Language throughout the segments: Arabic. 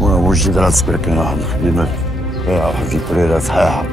وجد راسك لكن واحد الخدمه فيها واحد البريره صحيحه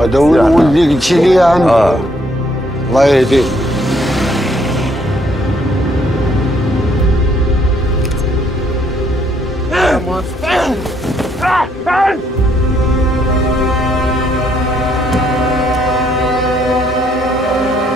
هذا هو اللي قلتي لي عنه آه. الله يهديك.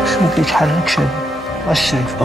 شنو فيك حالك شاد واش شايف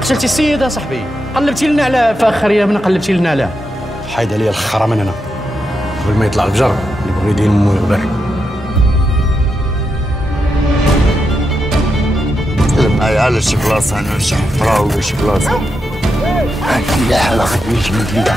قتلتي السيد صاحبي؟ قلبتي لنا على فاخر يامنا قلبتي لنا عليه حيد عليا الخرا من هنا. قبل ما يطلع الفجر اللي بغى يدين مو يغبر. معايا على شي بلاصة أنا شي حفرة ولا شي بلاصة. لا حلا خدمتي من كده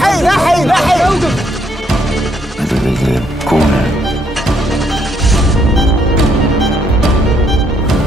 حي لا حي لا حي هذا اللي كون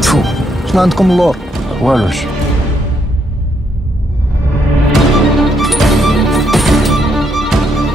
شو شنو عندكم اللور؟ والو شي.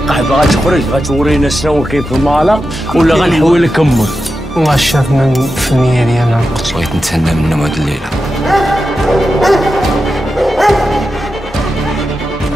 بغا تخرج غتورينا شنو كاين في المالق ولا غنحوي لك أمك. والله شاف من الفنيه ديالنا بغيت نتهنى منهم هاد الليلة.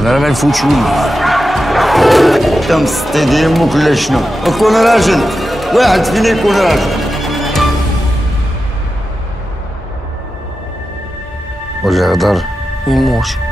أنا راه ما نفوتش ولا انت مسطي ديال أمك ولا شنو؟ كون راجل. واحد فينا يكون راجل. واللي يهضر يموت.